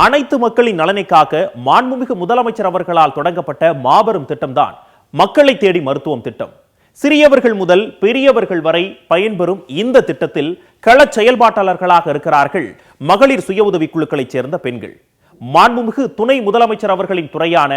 அனைத்து மக்களின் நலனைக்காக மாண்புமிகு முதலமைச்சர் அவர்களால் தொடங்கப்பட்ட மாபெரும் திட்டம்தான் மக்களை தேடி மருத்துவம் திட்டம். சிறியவர்கள் முதல் பெரியவர்கள் வரை பயன்பெறும் இந்த திட்டத்தில் கள செயல்பாட்டாளர்களாக இருக்கிறார்கள் மகளிர் சுய உதவி குழுக்களைச் சேர்ந்த பெண்கள். மாண்புமிகு துணை முதலமைச்சர் அவர்களின் துறையான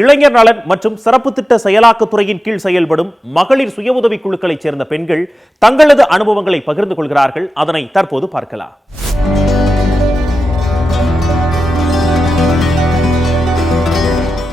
இளைஞர் நலன் மற்றும் சிறப்பு திட்ட செயலாக்கத்துறையின் கீழ் செயல்படும் மகளிர் சுய உதவி குழுக்களைச் சேர்ந்த பெண்கள் தங்களது அனுபவங்களை பகிர்ந்து கொள்கிறார்கள். அதனை தற்போது பார்க்கலாம்.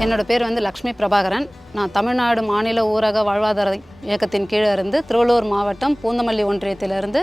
என்னோட பேர் வந்து லக்ஷ்மி பிரபாகரன். நான் தமிழ்நாடு மாநில ஊரக வாழ்வாதார இயக்கத்தின் கீழே இருந்து திருவள்ளூர் மாவட்டம் பூந்தமல்லி ஒன்றியத்திலிருந்து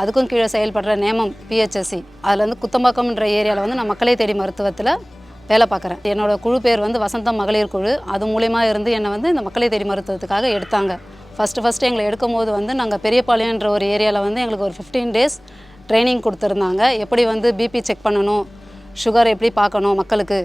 அதுக்கும் கீழே செயல்படுற நேமம் பிஹெச்எஸ்சி அதில் வந்து குத்தம்பாக்கம்ன்ற ஏரியாவில் வந்து நான் மக்களை தேடி மருத்துவத்தில் வேலை பார்க்குறேன். என்னோடய குழு பேர் வந்து வசந்தம் மகளிர் குழு. அது மூலயமா இருந்து என்னை வந்து இந்த மக்களை தேடி மருத்துவத்துக்காக எடுத்தாங்க. ஃபஸ்ட்டு ஃபஸ்ட்டு எங்களை எடுக்கும்போது வந்து நாங்கள் பெரியபாளையன்ற ஒரு ஏரியாவில் வந்து எங்களுக்கு ஒரு ஃபிஃப்டீன் டேஸ் ட்ரைனிங் கொடுத்துருந்தாங்க. எப்படி வந்து பிபி செக் பண்ணணும் சுகர் எப்படி பார்க்கணும் மக்களுக்கு.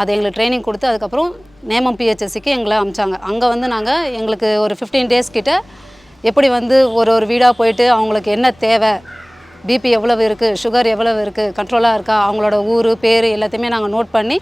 அது எங்களுக்கு ட்ரைனிங் கொடுத்து அதுக்கப்புறம் நேமம் பிஹெச்எஸ்சிக்கு எங்களை அமிச்சாங்க. அங்கே வந்து நாங்கள் எங்களுக்கு ஒரு ஃபிஃப்டீன் டேஸ் கிட்ட எப்படி வந்து ஒரு ஒரு வீடாக போயிட்டு அவங்களுக்கு என்ன தேவை பிபி எவ்வளவு இருக்குது சுகர் எவ்வளவு இருக்குது கண்ட்ரோலாக இருக்கா அவங்களோட ஊர் பேர் எல்லாத்தையுமே நாங்கள் நோட் பண்ணி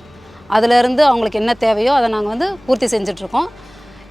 அதிலேருந்து அவங்களுக்கு என்ன தேவையோ அதை நாங்கள் வந்து பூர்த்தி செஞ்சிட்ருக்கோம்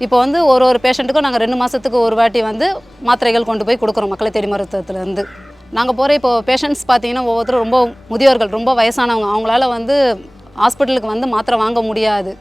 இப்போ வந்து ஒரு ஒரு பேஷண்ட்டுக்கும் நாங்கள் ரெண்டு மாதத்துக்கு ஒரு வாட்டி வந்து மாத்திரைகள் கொண்டு போய் கொடுக்குறோம் மக்களை தேடி மருத்துவத்துலேருந்து. நாங்கள் போகிற இப்போ பேஷண்ட்ஸ் பார்த்தீங்கன்னா ஒவ்வொருத்தரும் ரொம்ப முதியோர்கள் ரொம்ப வயசானவங்க. அவங்களால வந்து ஹாஸ்பிட்டலுக்கு வந்து மாத்திரை வாங்க முடியாது.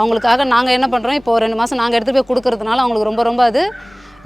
அவங்களுக்காக நாங்கள் என்ன பண்ணுறோம் இப்போ ரெண்டு மாதம் நாங்கள் எடுத்துகிட்டு போய் கொடுக்கறதுனால அவங்களுக்கு ரொம்ப ரொம்ப அது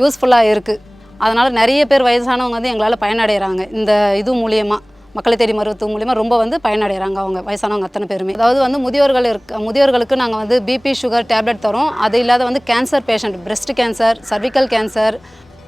யூஸ்ஃபுல்லாக இருக்குது அதனால் நிறைய பேர் வயசானவங்க வந்து எங்களால் பயனடைகிறாங்க இந்த இது மூலியமாக மக்களை தேடி மருத்துவம் மூலியமாக ரொம்ப வந்து பயனடைகிறாங்க அவங்க வயசானவங்க அத்தனை பேருமே. அதாவது வந்து முதியோர்கள் இருக்க முதியோர்களுக்கு நாங்கள் வந்து பிபி சுகர் டேப்லெட் தரோம். அது இல்லாத வந்து cancer patient breast cancer cervical cancer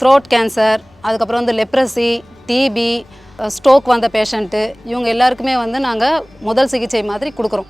throat cancer அதுக்கப்புறம் வந்து லெப்ரசி டிபி ஸ்ட்ரோக் வந்த பேஷண்ட்டு இவங்க எல்லாருக்குமே வந்து நாங்கள் முதல் சிகிச்சை மாதிரி கொடுக்குறோம்.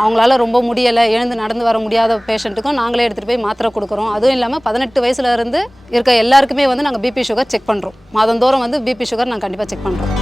அவங்களால ரொம்ப முடியலை எழுந்து நடந்து வர முடியாத பேஷண்ட்டுக்கும் நாங்களே எடுத்துகிட்டு போய் மாத்திரை கொடுக்குறோம். அதுவும் இல்லாமல் பதினெட்டு வயசுல இருந்து இருக்க எல்லாருக்குமே வந்து நாங்கள் பிபி சுகர் செக் பண்ணுறோம் மாதந்தோறும் வந்து பிபி சுகர் நாங்கள் கண்டிப்பாக செக் பண்ணுறோம்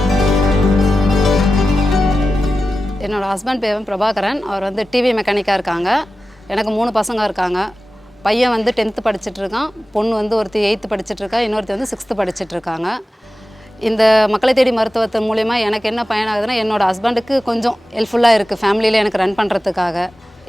என்னோடய ஹஸ்பண்ட் பேர் பிரபாகரன். அவர் வந்து டிவி மெக்கானிக்காக இருக்காங்க. எனக்கு மூணு பசங்க இருக்காங்க. பையன் வந்து டென்த்து படிச்சுட்டு இருக்கான். பொண்ணு வந்து ஒருத்தி எயித்து படிச்சுட்டு இருக்கான் இன்னொருத்தி வந்து சிக்ஸ்த்து படிச்சுட்டு இருக்காங்க. இந்த மக்களை தேடி மருத்துவத்தின் மூலயமா எனக்கு என்ன பயனாகுதுன்னா என்னோட ஹஸ்பண்டுக்கு கொஞ்சம் ஹெல்ப்ஃபுல்லாக இருக்குது ஃபேமிலியில் எனக்கு ரன் பண்ணுறதுக்காக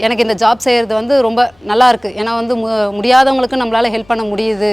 எனக்கு இந்த ஜாப் செய்கிறது வந்து ரொம்ப நல்லாயிருக்கு ஏன்னா வந்து மு முடியாதவங்களுக்கு நம்மளால் ஹெல்ப் பண்ண முடியுது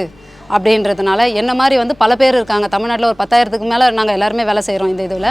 அப்படின்றதுனால என்ன மாதிரி வந்து பல பேர் இருக்காங்க. தமிழ்நாட்டில் ஒரு பத்தாயிரத்துக்கு மேலே நாங்கள் எல்லாருமே வேலை செய்கிறோம் இந்த இதில்.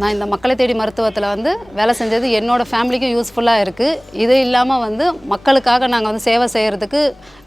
நான் இந்த மக்களை தேடி மருத்துவத்தில் வந்து வேலை செஞ்சது என்னோடய ஃபேமிலிக்கும் யூஸ்ஃபுல்லாக இருக்குது இது இல்லாமல் வந்து மக்களுக்காக நாங்கள் வந்து சேவை செய்கிறதுக்கு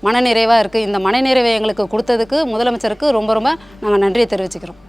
மனநிறைவாக இருக்குது இந்த மனநிறைவை எங்களுக்கு கொடுத்ததுக்கு முதலமைச்சருக்கு ரொம்ப ரொம்ப நாங்கள் நன்றியை தெரிவிச்சுக்கிறோம்.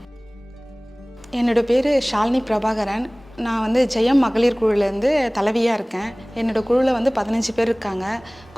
என்னோட பேர் ஷாலினி பிரபாகரன். நான் வந்து ஜெயம் மகளிர் குழுலேருந்து தலைவியாக இருக்கேன். என்னோட குழுவில் வந்து பதினஞ்சு பேர் இருக்காங்க.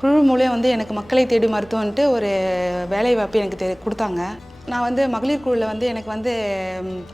குழு மூலியம் வந்து எனக்கு மக்களை தேடி மருத்துவன்ட்டு ஒரு வேலை வாய்ப்பு எனக்கு தெ கொடுத்தாங்க. நான் வந்து மகளிர் குழுவில் வந்து எனக்கு வந்து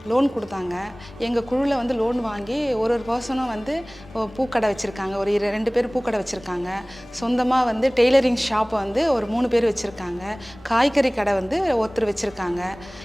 லோன் கொடுத்தாங்க. எங்கள் குழுவில் வந்து லோன் வாங்கி ஒரு ஒரு பர்சனும் வந்து பூக்கடை வச்சுருக்காங்க. ஒரு இரு- ரெண்டு பேர் பூக்கடை வச்சுருக்காங்க. சொந்தமாக வந்து டெய்லரிங் ஷாப் வந்து ஒரு மூணு பேர் வச்சுருக்காங்க. காய்கறி கடை வந்து ஒருத்தர் வச்சுருக்காங்க.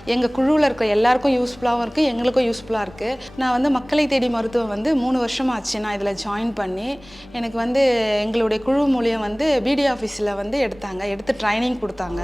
எங்கள் குழுவில் இருக்க எல்லாருக்கும் யூஸ்ஃபுல்லாகவும் இருக்குது எங்களுக்கும் யூஸ்ஃபுல்லாக இருக்குது நான் வந்து மக்களை தேடி மருத்துவம் வந்து மூணு வருஷம் ஆச்சு. நான் இதில் ஜாயின் பண்ணி எனக்கு வந்து எங்களுடைய குழு மூலியம் வந்து பிடி ஆஃபீஸில் வந்து எடுத்தாங்க. எடுத்து ட்ரைனிங் கொடுத்தாங்க.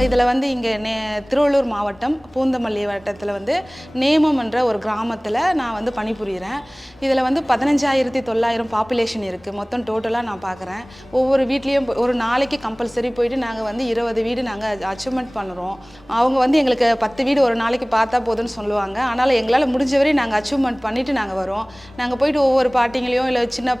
நாங்கள் இதில் வந்து இங்கே நே திருவள்ளூர் மாவட்டம் பூந்தமல்லி வட்டத்தில் வந்து நேமம் என்ற ஒரு கிராமத்தில் நான் வந்து பணிபுரிகிறேன் இதில் வந்து பதினஞ்சாயிரத்தி தொள்ளாயிரம் பாப்புலேஷன் இருக்குது மொத்தம் டோட்டலாக நான் பார்க்குறேன் ஒவ்வொரு வீட்லேயும் ஒரு நாளைக்கு கம்பல்சரி போயிட்டு நாங்கள் வந்து இருபது வீடு நாங்கள் அச்சீவ்மெண்ட் பண்ணுறோம் அவங்க வந்து எங்களுக்கு பத்து வீடு ஒரு நாளைக்கு பார்த்தா போதும்னு சொல்லுவாங்க. ஆனால் எங்களால் முடிஞ்ச வரை நாங்கள் அச்சீவ்மெண்ட் பண்ணிவிட்டு நாங்கள் வரோம். நாங்கள் போயிட்டு ஒவ்வொரு பாட்டிங்களையும் இல்லை சின்ன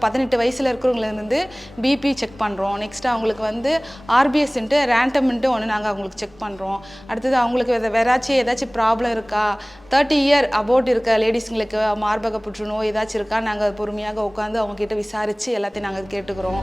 பதினெட்டு வயசில் இருக்கிறவங்களிருந்து பிபி செக் பண்ணுறோம் நெக்ஸ்ட் அவங்களுக்கு வந்து ஆர்பிஎஸ்ன்ட்டு ரேண்டம்ன்ட்டு ஒன்று நாங்கள் அவங்களுக்கு செக் பண்ணுறோம் அடுத்தது அவங்களுக்கு வேறாச்சும் ஏதாச்சும் ப்ராப்ளம் இருக்கா? தேர்ட்டி இயர் அபோட் இருக்க லேடிஸுங்களுக்கு மார்பக புற்றுநோய் ஏதாச்சும் இருக்கா? நாங்கள் பொறுமையாக உட்காந்து அவங்ககிட்ட விசாரித்து எல்லாத்தையும் நாங்கள் கேட்டுக்கிறோம்.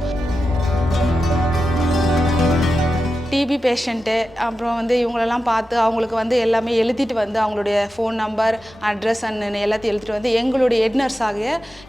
டிபி பேஷண்ட்டு அப்புறம் வந்து இவங்களெல்லாம் பார்த்து அவங்களுக்கு வந்து எல்லாமே எழுதிட்டு வந்து அவங்களுடைய ஃபோன் நம்பர் அட்ரஸ் அண்ட் எல்லாத்தையும் எழுதிட்டு வந்து எங்களுடைய எட்னர்ஸ் ஆகிய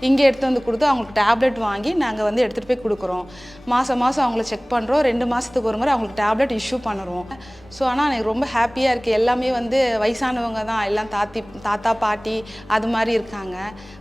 இங்கே எடுத்து வந்து கொடுத்து அவங்களுக்கு டேப்லெட் வாங்கி நாங்கள் வந்து எடுத்துகிட்டு போய் கொடுக்குறோம். மாதம் மாதம் அவங்கள செக் பண்ணுறோம் ரெண்டு மாதத்துக்கு ஒரு முறை அவங்களுக்கு டேப்லெட் இஷ்யூ பண்ணுறோம். ஸோ ஆனால் எனக்கு ரொம்ப ஹாப்பியாக இருக்குது எல்லாமே வந்து வயசானவங்க தான். எல்லாம் தாத்தி தாத்தா பாட்டி அது மாதிரி இருக்காங்க.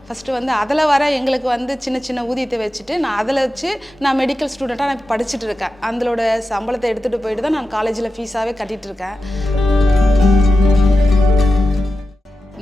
ஃபஸ்ட்டு வந்து அதில் வர எங்களுக்கு வந்து சின்ன சின்ன ஊதியத்தை வச்சுட்டு நான் அதில் வச்சு நான் மெடிக்கல் ஸ்டூடெண்ட்டாக நான் இப்போ படிச்சுட்டு இருக்கேன். அதோட சம்பளத்தை எடுத்துகிட்டு போயிட்டு தான் நான் காலேஜில் ஃபீஸாகவே கட்டிகிட்டு இருக்கேன்.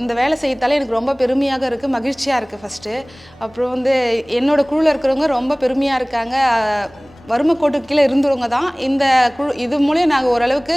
இந்த வேலை செய்யத்தாலே எனக்கு ரொம்ப பெருமையாக இருக்குது மகிழ்ச்சியாக இருக்குது ஃபஸ்ட்டு அப்புறம் வந்து என்னோட குழுவில் இருக்கிறவங்க ரொம்ப பெருமையாக இருக்காங்க. வறுமை கோட்டுக்கு கீழே இருந்தவங்க தான் இந்த குழு இது மூலியம் நாங்கள் ஓரளவுக்கு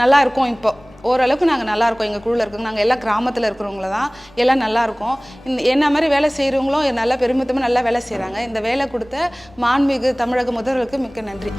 நல்லா இருக்கோம் இப்போ. ஓரளவுக்கு நாங்கள் நல்லா இருக்கோம். எங்கள் குழுவில் இருக்கோம் நாங்கள் எல்லாம் கிராமத்தில் இருக்கிறவங்கள தான் எல்லாம் நல்லா இருக்கோம். இந்த என்ன மாதிரி வேலை செய்கிறவங்களும் நல்லா பெருமித்தமாக நல்லா வேலை செய்கிறாங்க இந்த வேலை கொடுத்த மாண்புமிகு தமிழக முதல்வருக்கு மிக்க நன்றி.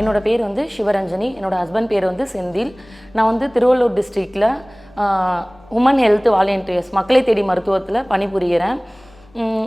என்னோட பேர் வந்து சிவரஞ்சனி. என்னோட ஹஸ்பண்ட் பேர் வந்து செந்தில். நான் வந்து திருவள்ளூர் டிஸ்ட்ரிக்டில் உமன் ஹெல்த் வாலண்டியர்ஸ் மக்களை தேடி மருத்துவத்தில் பணிபுரிகிறேன்.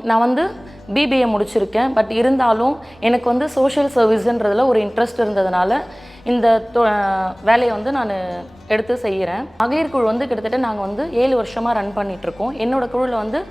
நான் வந்து பிபிஏ முடிச்சிருக்கேன். பட் இருந்தாலும் எனக்கு வந்து சோஷியல் சர்வீஸுன்றதில் ஒரு இன்ட்ரெஸ்ட் இருந்ததுனால இந்த தொ- வேலையை வந்து நான் எடுத்து செய்கிறேன். மகளிர் குழு வந்து கிட்டத்தட்ட நாங்கள் வந்து ஏழு வருஷமாக ரன் பண்ணிகிட்ருக்கோம் என்னோடய குழுவில் வந்து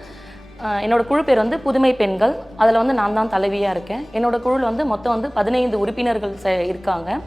என்னோடய குழு பேர் வந்து புதுமை பெண்கள். அதில் வந்து நான் தான் தலைவியாக இருக்கேன். என்னோடய குழுவில் வந்து மொத்தம் வந்து பதினைந்து உறுப்பினர்கள் செ- இருக்காங்க.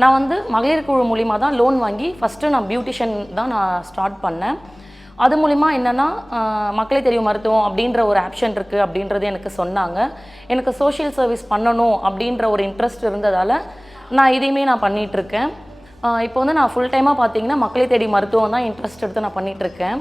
நான் வந்து மகளிர் குழு மூலிமா தான் லோன் வாங்கி ஃபஸ்ட்டு நான் பியூட்டிஷியன் தான் நான் ஸ்டார்ட் பண்ணேன். அது மூலிமா என்னென்னா மக்களை தெரியும் மருத்துவம் அப்படின்ற ஒரு ஆப்ஷன் இருக்குது அப்படின்றது எனக்கு சொன்னாங்க. எனக்கு சோஷியல் சர்வீஸ் பண்ணணும் அப்படின்ற ஒரு இன்ட்ரெஸ்ட் இருந்ததால் நான் இதையுமே நான் பண்ணிகிட்ருக்கேன் இப்போ வந்து நான் ஃபுல் டைமாக பார்த்தீங்கன்னா மக்களை தேடி மருத்துவம் தான் இன்ட்ரெஸ்ட் எடுத்து நான் பண்ணிகிட்ருக்கேன்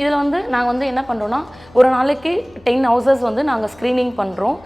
இதில் வந்து நாங்கள் வந்து என்ன பண்ணுறோன்னா ஒரு நாளைக்கு டென் ஹவுசஸ் வந்து நாங்கள் ஸ்க்ரீனிங் பண்ணுறோம்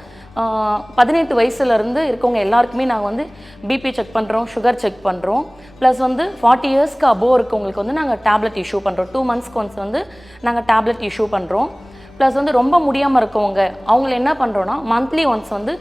பதினெட்டு வயசுலேருந்து இருக்கவங்க எல்லாருக்குமே நாங்கள் வந்து பிபி செக் பண்ணுறோம் சுகர் செக் பண்ணுறோம் ப்ளஸ் வந்து ஃபார்ட்டி இயர்ஸ்க்கு அபோவ் இருக்கவங்களுக்கு வந்து நாங்கள் டேப்லெட் இஷ்யூ பண்ணுறோம் டூ மந்த்ஸ்க்கு ஒன்ஸ் வந்து நாங்கள் டேப்லெட் இஷ்யூ பண்ணுறோம் ப்ளஸ் வந்து ரொம்ப முடியாமல் இருக்கவங்க அவங்கள என்ன பண்ணுறோன்னா மந்த்லி ஒன்ஸ் வந்து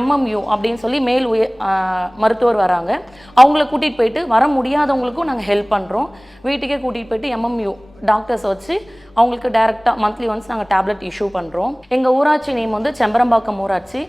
எம்எம்யூ அப்படின்னு சொல்லி மேல் உய மருத்துவர் வராங்க. அவங்கள கூட்டிகிட்டு போயிட்டு வர முடியாதவங்களுக்கும் நாங்கள் ஹெல்ப் பண்ணுறோம் வீட்டுக்கே கூட்டிகிட்டு போயிட்டு எம்எம்யூ டாக்டர்ஸ் வச்சு அவங்களுக்கு டைரெக்டாக மந்த்லி ஒன்ஸ் நாங்கள் டேப்லெட் இஷ்யூ பண்ணுறோம் எங்கள் ஊராட்சி நேம் வந்து செம்பரம்பாக்கம் ஊராட்சி.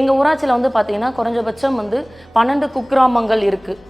எங்கள் ஊராட்சியில் வந்து பார்த்திங்கன்னா குறைஞ்சபட்சம் வந்து பன்னெண்டு குக்கிராமங்கள் இருக்குது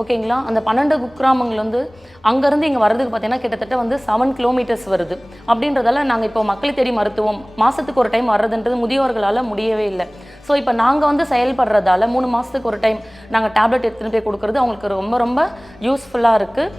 ஓகேங்களா அந்த பன்னெண்டு குக்கிராமங்கள் வந்து அங்கேருந்து இங்கே வர்றதுக்கு பார்த்தீங்கன்னா கிட்டத்தட்ட வந்து செவன் கிலோமீட்டர்ஸ் வருது. அப்படின்றதால நாங்கள் இப்போ மக்களை தேடி மருத்துவம். மாதத்துக்கு ஒரு டைம் வர்றதுன்றது முதியோர்களால் முடியவே இல்லை. ஸோ இப்போ நாங்கள் வந்து செயல்படுறதால மூணு மாதத்துக்கு ஒரு டைம் நாங்கள் டேப்லெட் எடுத்துகிட்டு போய் கொடுக்குறது அவங்களுக்கு ரொம்ப ரொம்ப யூஸ்ஃபுல்லாக இருக்குது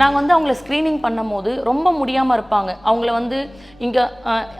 நாங்கள் வந்து அவங்கள ஸ்க்ரீனிங் பண்ணும்போது ரொம்ப முடியாமல் இருப்பாங்க. அவங்கள வந்து இங்கே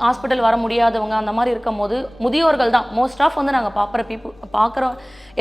ஹாஸ்பிட்டல் வர முடியாதவங்க அந்த மாதிரி இருக்கும் போது முதியோர்கள் தான். மோஸ்ட் ஆஃப் வந்து நாங்கள் பார்க்குற பீப்புள் பார்க்குற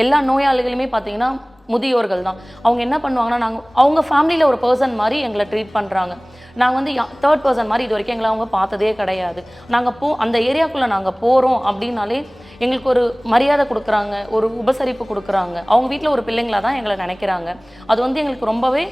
எல்லா நோயாளிகளுமே பார்த்தீங்கன்னா முதியோர்கள் தான். அவங்க என்ன பண்ணுவாங்கன்னா நாங்கள் அவங்க ஃபேமிலியில் ஒரு பர்சன் மாதிரி எங்களை ட்ரீட் பண்ணுறாங்க நாங்கள் வந்து தேர்ட் பர்சன் மாதிரி இது வரைக்கும் எங்களை அவங்க பார்த்ததே கிடையாது. நாங்கள் போ அந்த ஏரியாக்குள்ளே நாங்கள் போகிறோம் அப்படின்னாலே எங்களுக்கு ஒரு மரியாதை கொடுக்குறாங்க ஒரு உபசரிப்பு கொடுக்குறாங்க. அவங்க வீட்டில் ஒரு பிள்ளைங்களா தான் எங்களை நினைக்கிறாங்க. அது வந்து எங்களுக்கு ரொம்பவே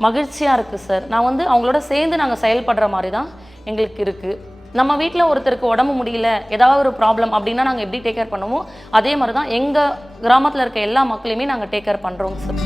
மகிழ்ச்சியாக இருக்குது சார் நான் வந்து அவங்களோட சேர்ந்து நாங்கள் செயல்படுற மாதிரி தான் எங்களுக்கு இருக்குது நம்ம வீட்டில் ஒருத்தருக்கு உடம்பு முடியல ஏதாவது ஒரு ப்ராப்ளம் அப்படின்னா நாங்கள் எப்படி டேக் கேர் பண்ணுவோமோ அதே மாதிரி தான் எங்கள் கிராமத்தில் இருக்க எல்லா மக்களையுமே நாங்கள் டேக் கேர் பண்ணுறோங்க சார்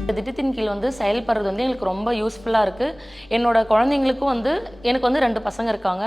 இந்த திட்டத்தின் கீழ் வந்து செயல்படுறது வந்து எங்களுக்கு ரொம்ப யூஸ்ஃபுல்லாக இருக்குது என்னோடய குழந்தைங்களுக்கும் வந்து எனக்கு வந்து ரெண்டு பசங்க இருக்காங்க.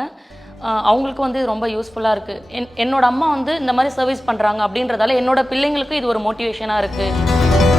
அவங்களுக்கும் வந்து இது ரொம்ப யூஸ்ஃபுல்லாக இருக்குது என் என்னோட அம்மா வந்து இந்த மாதிரி சர்வீஸ் பண்ணுறாங்க அப்படின்றதால என்னோட பிள்ளைங்களுக்கும் இது ஒரு மோட்டிவேஷனாக இருக்குது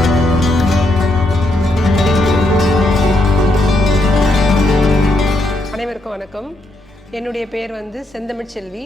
அனைவருக்கும் வணக்கம். என்னுடைய பெயர் வந்து செந்தமிழ் செல்வி.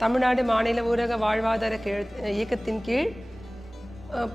தமிழ்நாடு மாநில ஊரக வாழ்வாதார கீழ் இயக்கத்தின் கீழ்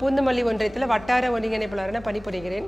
பூந்தமல்லி ஒன்றியத்தில் வட்டார ஒருங்கிணைப்பாளரான பணிபுரிகிறேன்.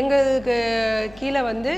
எங்களுக்கு கீழே வந்து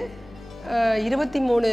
இருபத்தி மூணு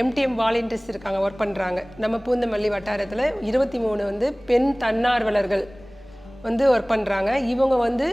எம்டிஎம் வாலண்டியர்ஸ் இருக்காங்க ஒர்க் பண்ணுறாங்க நம்ம பூந்தமல்லி வட்டாரத்தில் இருபத்தி மூணு வந்து பெண் தன்னார்வலர்கள் வந்து ஒர்க் பண்ணுறாங்க இவங்க வந்து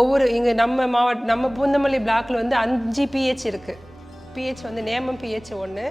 ஒவ்வொரு இங்கே நம்ம மாவட்ட நம்ம பூந்தமல்லி பிளாக்ல வந்து அஞ்சு பிஹெச் இருக்குது பிஹெச் வந்து நேமம் பிஹெச் ஒன்று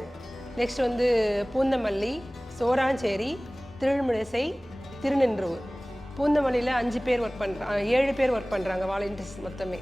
நெக்ஸ்ட் வந்து பூந்தமல்லி சோராஞ்சேரி திருழ்முழிசை திருநின்றூர். பூந்தமல்லியில் அஞ்சு பேர் ஒர்க் பண்ணுறாங்க ஏழு பேர் ஒர்க் பண்ணுறாங்க வாலண்டியர்ஸ் மொத்தமே.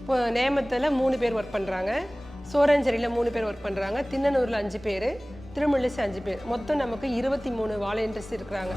இப்போ நேமத்தில் மூணு பேர் ஒர்க் பண்ணுறாங்க சோரஞ்சேரியில் மூணு பேர் ஒர்க் பண்ணுறாங்க திண்ணனூரில் அஞ்சு பேர் திருமுல்லிசை அஞ்சு பேர். மொத்தம் நமக்கு இருபத்தி மூணு வாலண்டியர்ஸ் இருக்கிறாங்க.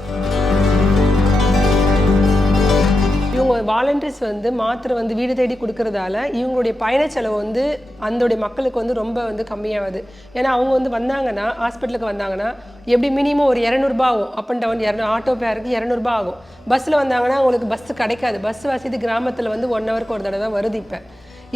வாலண்டியர்ஸ் வந்து மாத்திரை வந்து வீடு தேடி கொடுக்கறதால இவங்களுடைய பயண செலவு வந்து அந்தோடைய மக்களுக்கு வந்து ரொம்ப வந்து கம்மியாகுது ஏன்னா அவங்க வந்து வந்தாங்கன்னா ஹாஸ்பிட்டலுக்கு வந்தாங்கன்னா எப்படி மினிமம் ஒரு இரநூறுபா ஆகும் அப் அண்ட் டவுன் இரநூறு ஆட்டோ பேருக்கு இரநூறுபா ஆகும் பஸ்ஸில் வந்தாங்கன்னா அவங்களுக்கு பஸ் கிடைக்காது. பஸ் வசதி கிராமத்தில் வந்து ஒன் ஹவருக்கு ஒரு தடவை தான் வருது இப்போ.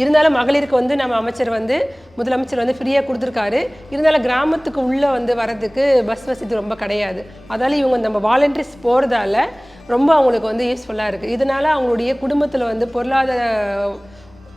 இருந்தாலும் மகளிருக்கு வந்து நம்ம அமைச்சர் வந்து முதலமைச்சர் வந்து ஃப்ரீயாக கொடுத்துருக்காரு. இருந்தாலும் கிராமத்துக்கு உள்ளே வந்து வரதுக்கு பஸ் வசதி ரொம்ப கிடையாது. அதால் இவங்க நம்ம வாலண்டியர்ஸ் போகிறதால ரொம்ப அவங்களுக்கு வந்து யூஸ்ஃபுல்லாக இருக்குது இதனால் அவங்களுடைய குடும்பத்தில் வந்து பொருளாதார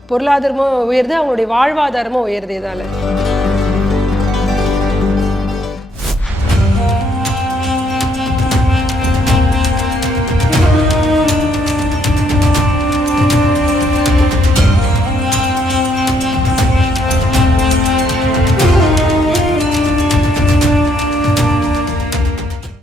பொருளாதாரமும் உயருது அவங்களுடைய வாழ்வாதாரமும் உயருது இதால்.